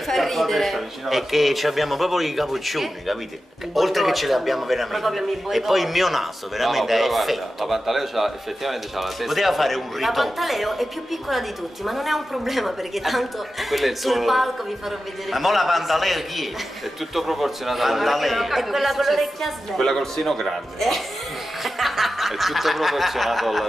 vedere. vicino È alla che ci abbiamo proprio i capoccioni, capite? Oltre che ce li abbiamo veramente. mi E poi il mio naso No, veramente però è guarda, effetto. la Pantaleo c'ha, effettivamente c'ha la testa. Poteva fare un La ritocco. Pantaleo è più piccola di tutti, ma non è un problema perché tanto quello è il sul palco vi farò vedere. Ma mo la pantaleo chi è? È tutto proporzionato alla Pantaleo. È quella con l'orecchia snella. Quella col seno grande. È tutto proporzionato alla Non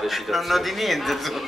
recitazione. noti niente tu.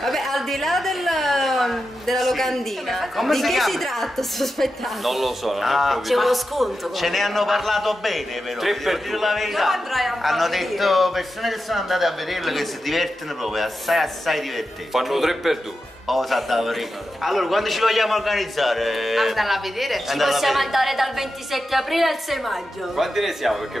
Vabbè, al di là del- della locandina, Come di si che chiama? si tratta sto spettacolo? Non lo so, non Ah, è C'è proprio. uno sconto. Ce ne hanno parlato bene, però. Tre per devo dire due. la verità. Io andrei a Hanno detto persone che sono andate a vederlo che si divertono proprio, assai assai divertenti. Fanno 3 per 2. Oh, sa davvero. Allora, quando ci vogliamo organizzare? Andala a vedere. Ci Andare a possiamo vedere. andare dal 27 aprile al 6 maggio. Quanti ne siamo? Perché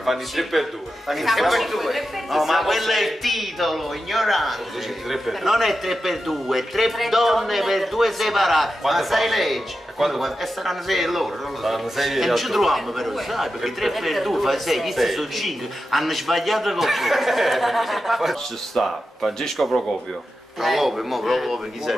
fanno i 3 per 2. Fanno il Siamo 3 per cinque, 2. tre per No, ma quello è il titolo, ignorante. 3 per 2. Non è 3 per 2, 3 Tre donne donne per due separate. Ma sai fanno? legge? E quando fanno? E saranno 6 loro, non lo so. Sei E non ci troviamo però, sai, perché 3 Tre per per 2 due, fa 6, sei. questi sono 5. Hanno sbagliato con Ci sta Francesco Procopio. Procopio, mo Procopio, chi sei?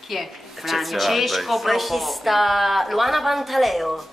Chi è? Francesco Poi ci Procopio. sta Luana Pantaleo.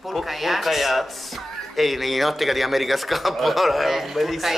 Paul Eh. E in ottica di America Scappa, è un bellissimo.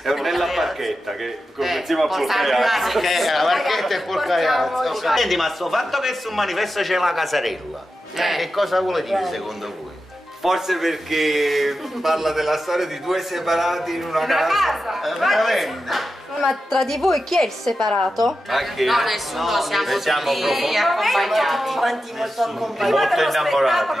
È nella parchetta che Eh, insieme a il Che è la e Caiaz. i cani. Senti, ma sto fatto che sul manifesto c'è la casarella. Eh. Che cosa vuole dire secondo voi? Forse perché parla della storia di due separati in una, Una casa. casa! Eh, veramente? Ma tra di voi chi è il separato? Anche No, nessuno, siamo noi siamo tutti proprio- accompagnati. Quanti molto accompagnati. molto innamorati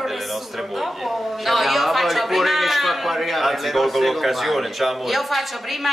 delle nostre mogli. No, io faccio che prima... Anzi, colgo l'occasione, ciao amore. Io faccio prima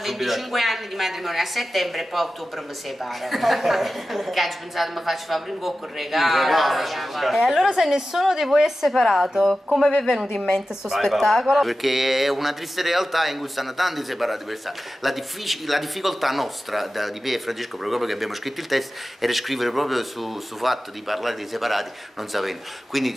25 anni di matrimonio a settembre e poi a ottobre mi separo. Che oggi pensato mi faccio fare prima con il regalo. E allora se nessuno di voi è separato, come vi è venuto in mente questo Vai, spettacolo? Perché è una triste realtà in cui stanno tanti separati per strada. La, diffici- la difficoltà nostra, da, di me e Francesco, proprio che abbiamo scritto il testo, era scrivere proprio su, su fatto di parlare dei separati non sapendo. Quindi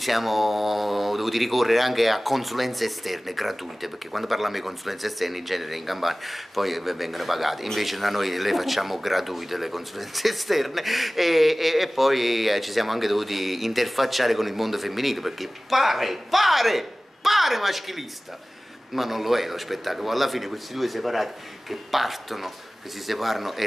siamo dovuti ricorrere anche a consulenze esterne gratuite, perché quando parliamo di consulenze esterne in genere in Campania poi vengono pagate, invece da noi le facciamo gratuite le consulenze esterne. E, e- e poi eh, ci siamo anche dovuti interfacciare con il mondo femminile perché pare, pare, pare maschilista ma non lo è lo spettacolo. Alla fine questi due separati che partono, che si separano e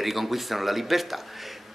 riconquistano la libertà,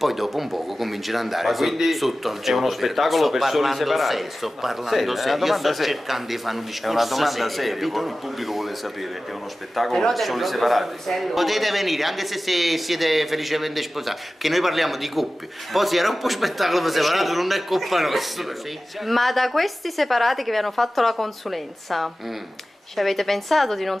poi dopo un poco cominciano ad andare su- quindi sotto è gioco uno vero. spettacolo sto per soli parlando separati? serio, sto No, parlando serio, è serio, io sto seria. cercando di fare un È discorso una domanda serio, seria, capito? il pubblico vuole sapere, è uno spettacolo per soli separati. Potete venire anche se si- siete felicemente sposati, che noi parliamo di coppie. Poi se era un po' spettacolo per separato, non è colpa nostra. Sì? Ma da questi separati che vi hanno fatto la consulenza, Mm. Ci avete pensato di non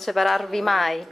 separarvi mai?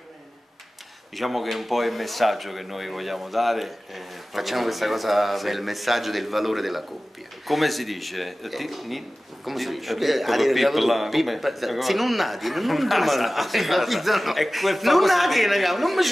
Diciamo che è un po' il messaggio che noi vogliamo dare. eh, Facciamo questa perché- cosa per il messaggio del valore della coppia. Come si dice? Eh, ti- ni- Come si ti- dice? eh, Eh, come dire, come- pip- come- Se non nati, non nati? No. È quel Non nati, raga, non mi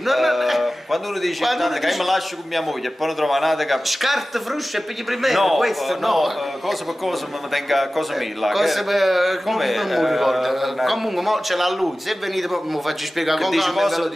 non- Eh, quando uno dice Quando "Tante, uno che mi lascio con mia moglie e poi non trova nada che Scarta, fruscia e pigli prima, no, questo eh, no. eh, cosa per cosa mi tenga cosa mi là Cose che- per... come, non mi eh, ricordo. Comunque ce l'ha lui, se venite mi faccio spiegare che con dice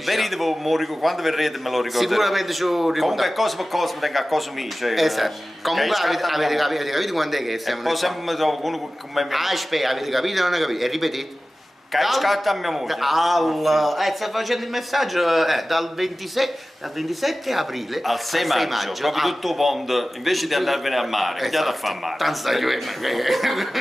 calma e ve cosa lo diciamo. venite voi, mo ricordo- quando verrete me lo ricorderò Sicuramente ci comunque cosa per cosa mi tenga mi cioè, Esatto. eh, Comunque avete, avete capito, avete capito quando è che moglie. e stiamo poi sempre uno come me Ah, aspetta, avete capito o non avete capito? E ripetete. Che scatta a mia moglie. Al, eh, sta facendo il messaggio eh, dal, 26, dal 27 aprile al 6 maggio, proprio Ah, tutto pond invece di andarvene al mare andiate a esatto. fare mare? Giocando, che-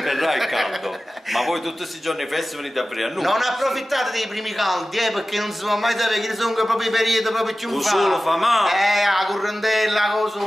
verrà il caldo. Ma voi tutti questi giorni di festa venite a vedere a noi Non approfittate dei primi caldi, eh, perché non si può mai sapere che sono proprio i periodi proprio più Lo sole fa male. Eh, la correntella, cosa,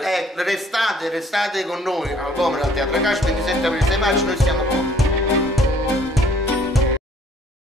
eh, restate, restate con noi al Vomero al Teatro Cascio 27 aprile 6 maggio, noi siamo qua.